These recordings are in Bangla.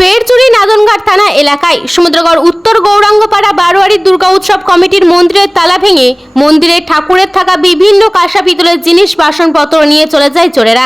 ফের চুরি নাদনঘাট থানা এলাকায় সমুদ্রগড় উত্তর গৌরাঙ্গপাড়া বারোয়ারি দুর্গা উৎসব কমিটির মন্দিরের তালা ভেঙে মন্দিরের ঠাকুরের থাকা বিভিন্ন কাঁসা পিতলের জিনিস বাসনপত্র নিয়ে চলে যায় চোরেরা।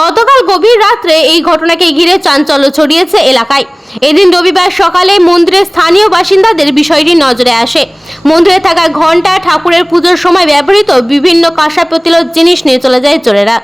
গতকাল গভীর রাত্রে এই ঘটনাকে ঘিরে চাঞ্চল্য ছড়িয়েছে এলাকায়। এদিন রবিবার সকালে মন্দিরের স্থানীয় বাসিন্দাদের বিষয়টি নজরে আসে। মন্দিরে থাকা ঘণ্টা ঠাকুরের পুজোর সময় ব্যবহৃত বিভিন্ন কাঁসা পিতলের জিনিস নিয়ে চলে যায় চোরেরা।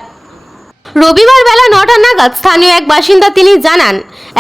রবিবার বেলা নটা নাগাদ স্থানীয় এক বাসিন্দা তিনি জানান,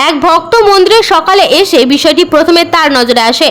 এক ভক্ত মন্দিরে সকালে এসে বিষয়টি প্রথমে তার নজরে আসে।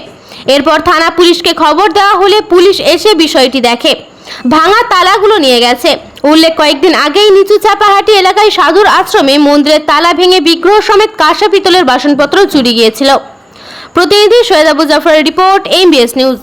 এরপর থানা পুলিশকে খবর দেওয়া হলে পুলিশ এসে বিষয়টি দেখে। ভাঙা তালাগুলো নিয়ে গেছে। উল্লেখ, কয়েকদিন আগেই নিচু চাপাহাটি এলাকায় সাধুর আশ্রমে মন্দিরের তালা ভেঙে বিগ্রহ সমেত কাঁসা পিতলের বাসনপত্র চুরি গিয়েছিল। প্রতিনিধি সৈয়দ আবু জাফরের রিপোর্ট, এমবিএস নিউজ।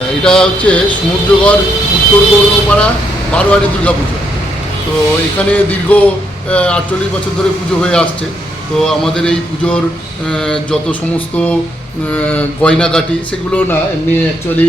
এটা হচ্ছে সমুদ্রগড়, উত্তর গৌরপাড়া বারোয়ারি দুর্গা পুজো তো এখানে দীর্ঘ আটচল্লিশ বছর ধরে পুজো হয়ে আসছে। তো আমাদের এই পুজোর যত সমস্ত আহ, গয়নাগাটি সেগুলো না এমনি অ্যাকচুয়ালি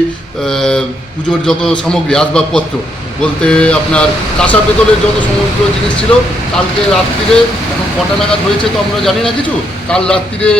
পুজোর যত সামগ্রী আসবাবপত্র বলতে আপনার কাঁসা পেতলের যত সমস্ত জিনিস ছিল কালকে রাত্রিরে এখন কটা নাগাদ হয়েছে তো আমরা জানি না কিছু কাল রাত্রিরে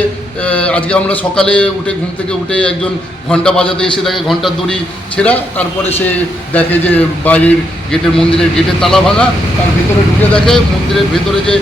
আজকে আমরা সকালে উঠে ঘুম থেকে উঠে একজন ঘণ্টা বাজাতে এসে দেখে ঘণ্টার দড়ি ছেঁড়া তারপরে সে দেখে যে বাইরের গেটের মন্দিরের গেটের তালা ভাঙা তার ভিতরে ঢুকে দেখে মন্দিরের ভেতরে যে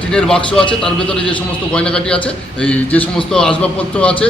টিনের বাক্স আছে, তার ভেতরে যে সমস্ত গয়নাকাটি আছে, এই যে সমস্ত আসবাবপত্র আছে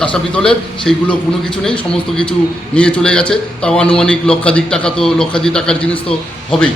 কাঁসা পিতলের, সেইগুলো কোনো কিছু নেই, সমস্ত কিছু নিয়ে চলে গেছে। তাও আনুমানিক লক্ষাধিক টাকা তো, লক্ষাধিক টাকার জিনিস তো হবেই।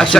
আচ্ছা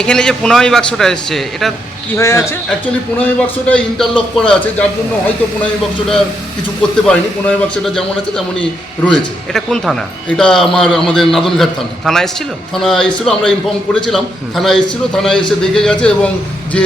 এখানে যে পুনামি বাক্সটা এসছে এটা কি হয়ে আছে? অ্যাকচুয়ালি পুনামি বাক্সটা ইন্টারলক করা আছে যার জন্য হয়তো পুনামি বাক্সটা কিছু করতে পারেনি। পুনামি বাক্সটা যেমন আছে তেমনই রয়েছে। এটা কোন থানা? এটা আমার আমাদের নাদনঘাট থানা। থানা এসেছিল? থানা এসেছিল আমরা ইনফর্ম করেছিলাম। থানা এসেছিল থানা এসে দেখে গেছে এবং যে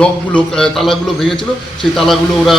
লকগুলো তালাগুলো ভেঙেছিল সেই তালাগুলো ওরা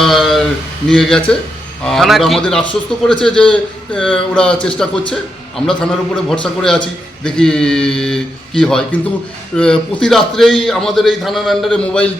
নিয়ে গেছে। আর আমাদের আশ্বস্ত করেছে যে ওরা চেষ্টা করছে। আমরা থানার উপরে ভরসা করে আছি, দেখি কি হয়। কিন্তু প্রতি রাত্রেই আমাদের এই থানার আন্ডারে মোবাইল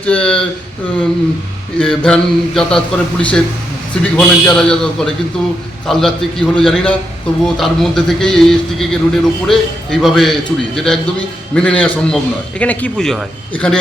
ভ্যান যাতায়াত করে পুলিশের সিভিক ভলেন্টিয়াররা যাতায়াত করে। কিন্তু কাল রাত্রে কী হলো জানি না তবুও তার মধ্যে থেকেই এই এসটিকে রোডের উপরে এইভাবে চুরি যেটা একদমই মেনে নেওয়া সম্ভব নয়। এখানে কি পুজো হয়? এখানে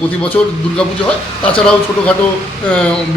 প্রতি বছর দুর্গা পুজো হয়। তাছাড়াও ছোটোখাটো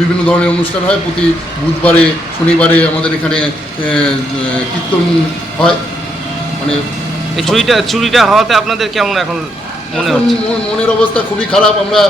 বিভিন্ন ধরনের অনুষ্ঠান হয়। প্রতি বুধবারে শনিবারে আমাদের এখানে কীর্তন হয়। মানে এই চুরিটা চুরিটা হওয়াতে আপনাদের কেমন এখন মনে হচ্ছে। মনের অবস্থা খুবই খারাপ। আমরা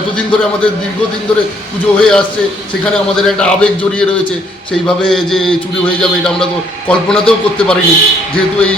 এতদিন ধরে আমাদের দীর্ঘদিন ধরে পুজো হয়ে আসছে, সেখানে আমাদের একটা আবেগ জড়িয়ে রয়েছে, সেইভাবে যে চুরি হয়ে যাবে এটা আমরা তো কল্পনাতেও করতে পারিনি। যেহেতু এই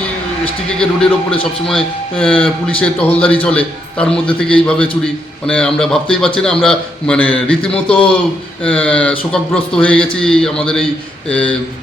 স্টিকে রোডের ওপরে সবসময় পুলিশের টহলদারি চলে, তার মধ্যে থেকে এইভাবে চুরি। মানে আমরা ভাবতেই পারছি না, আমরা মানে রীতিমতো শোকাগ্রস্ত হয়ে গেছি আমাদের এই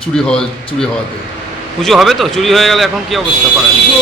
চুরি হওয়া, চুরি হওয়াতে। পুজো হবে তো? চুরি হয়ে গেলে এখন কি অবস্থা করেন? তো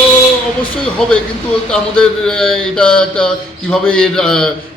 অবশ্যই হবে কিন্তু আমাদের এটা একটা কীভাবে এর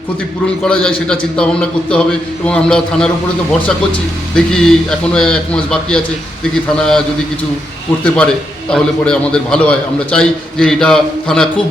ক্ষতিপূরণ করা যায় সেটা চিন্তা ভাবনা করতে হবে এবং আমরা থানার উপরে তো ভরসা করছি। দেখি এখনও এক মাস বাকি আছে দেখি থানা যদি কিছু করতে পারে তাহলে পরে আমাদের ভালো হয়। আমরা চাই যে এটা থানা খুব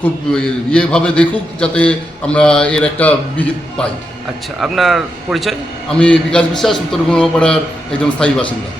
খুব ইয়েভাবে দেখুক যাতে আমরা এর একটা বিহিত পাই। আচ্ছা আপনার পরিচয়? আমি বিকাশ বিশ্বাস উত্তর গুণপাড়ার একজন স্থায়ী বাসিন্দা।